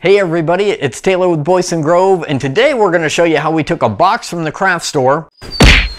Hey everybody, it's Taylor with Boydston Grove, and today we're going to show you how we took a box from the craft store,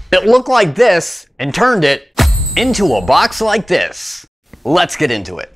that looked like this, and turned it into a box like this. Let's get into it.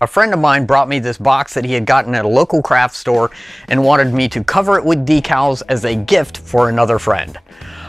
A friend of mine brought me this box that he had gotten at a local craft store and wanted me to cover it with decals as a gift for another friend.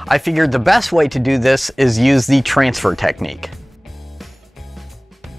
I figured the best way to do this is use the transfer technique.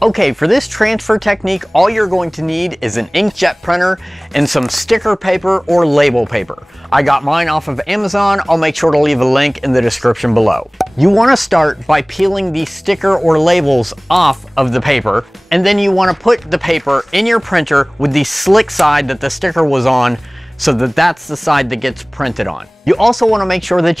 Okay, for this transfer technique, all you're going to need is an inkjet printer and some sticker paper or label paper. I got mine off of Amazon. I'll make sure to leave a link in the description below. You want to start by peeling the sticker or labels off of the paper, and then you want to put the paper in your printer with the slick side that the sticker was on so that that's the side that gets printed on. You also want to make sure that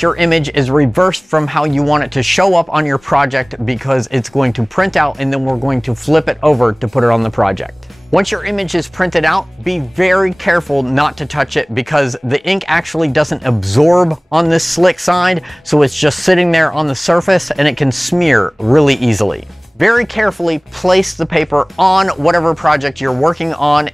your image is reversed from how you want it to show up on your project because it's going to print out and then we're going to flip it over to put it on the project. Once your image is printed out, be very careful not to touch it because the ink actually doesn't absorb on this slick side, so it's just sitting there on the surface and it can smear really easily. Very carefully place the paper on whatever project you're working on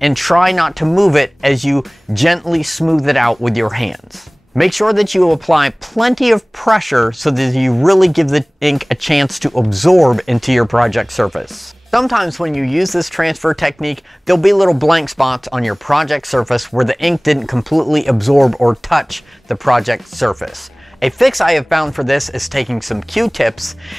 and try not to move it as you gently smooth it out with your hands. Make sure that you apply plenty of pressure so that you really give the ink a chance to absorb into your project surface. Sometimes when you use this transfer technique, there'll be little blank spots on your project surface where the ink didn't completely absorb or touch the project surface. A fix I have found for this is taking some Q-tips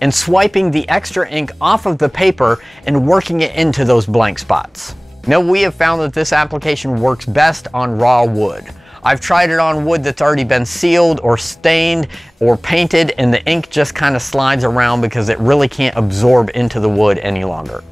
and swiping the extra ink off of the paper and working it into those blank spots. Now we have found that this application works best on raw wood. I've tried it on wood that's already been sealed or stained or painted and the ink just kind of slides around because it really can't absorb into the wood any longer.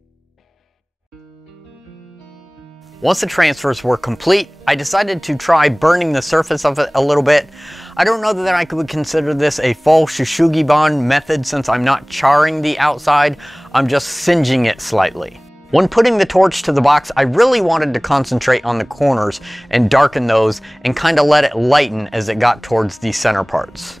Once the transfers were complete, I decided to try burning the surface of it a little bit. I don't know that I could consider this a full Shoshugiban method since I'm not charring the outside, I'm just singeing it slightly. When putting the torch to the box, I really wanted to concentrate on the corners and darken those and kind of let it lighten as it got towards the center parts.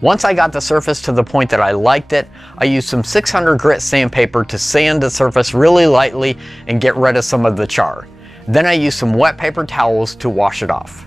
Once I got the surface to the point that I liked it, I used some 600 grit sandpaper to sand the surface really lightly and get rid of some of the char. Then I used some wet paper towels to wash it off.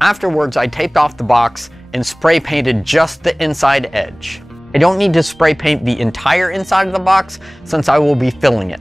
Afterwards, I taped off the box and spray painted just the inside edge. I don't need to spray paint the entire inside of the box since I will be filling it.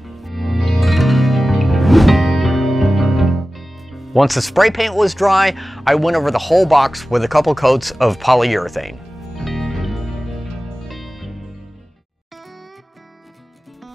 Once the spray paint was dry, I went over the whole box with a couple coats of polyurethane.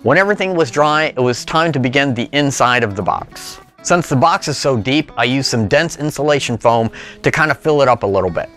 When everything was dry, it was time to begin the inside of the box. Since the box is so deep, I used some dense insulation foam to kind of fill it up a little bit.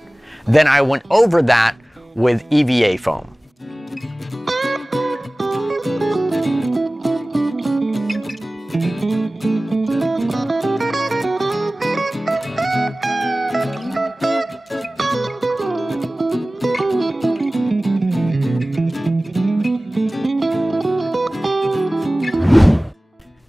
Then I went over that with EVA foam.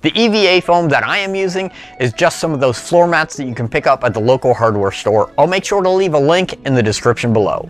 The EVA foam that I am using is just some of those floor mats that you can pick up at the local hardware store. I'll make sure to leave a link in the description below.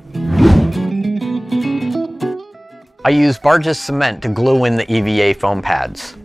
I use Barge's cement to glue in the EVA foam pads.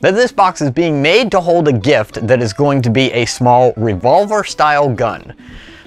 Now this box is being made to hold a gift that is going to be a small revolver style gun.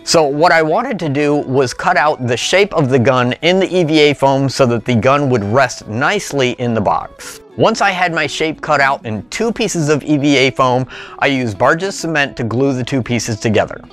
So what I wanted to do was cut out the shape of the gun in the EVA foam so that the gun would rest nicely in the box. Once I had my shape cut out in two pieces of EVA foam, I used Barge's cement to glue the two pieces together.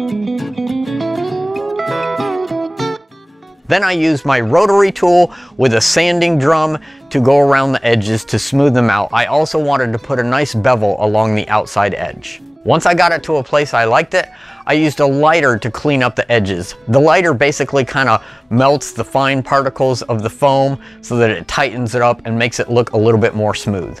Then I used my rotary tool with a sanding drum to go around the edges to smooth them out. I also wanted to put a nice bevel along the outside edge. Once I got it to a place I liked it, I used a lighter to clean up the edges. The lighter basically kind of melts the fine particles of the foam so that it tightens it up and makes it look a little bit more smooth.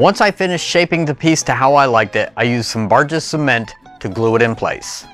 Once I finished shaping the piece to how I liked it, I used some Barge's cement to glue it in place.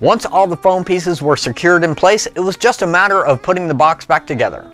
Once all the foam pieces were secured in place, it was just a matter of putting the box back together.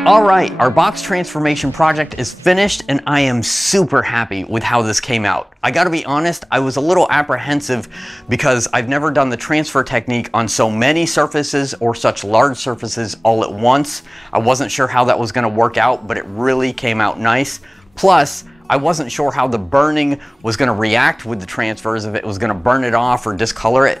All right, our box transformation project is finished and I am super happy with how this came out. I gotta be honest, I was a little apprehensive because I've never done the transfer technique on so many surfaces or such large surfaces all at once. I wasn't sure how that was gonna work out, but it really came out nice. Plus, I wasn't sure how the burning was gonna react with the transfers, if it was gonna burn it off or discolor it,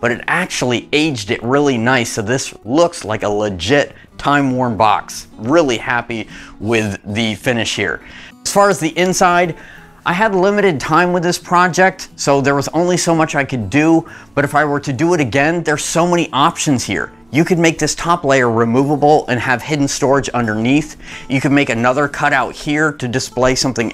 but it actually aged it really nice. So this looks like a legit time-worn box. Really happy with the finish here. As far as the inside, I had limited time with this project, so there was only so much I could do, but if I were to do it again, there's so many options here. You could make this top layer removable and have hidden storage underneath. You could make another cutout here to display something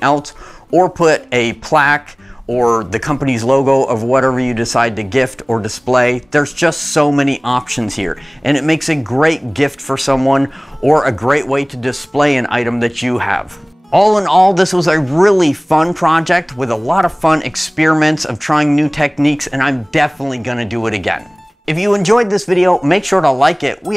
else, or put a plaque or the company's logo of whatever you decide to gift or display. There's just so many options here and it makes a great gift for someone or a great way to display an item that you have. All in all, this was a really fun project with a lot of fun experiments of trying new techniques and I'm definitely gonna do it again. If you enjoyed this video, make sure to like it. We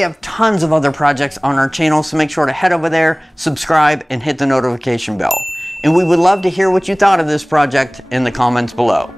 have tons of other projects on our channel, so make sure to head over there, subscribe, and hit the notification bell and we would love to hear what you thought of this project in the comments below.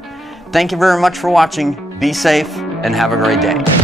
Thank you very much for watching, be safe, and have a great day.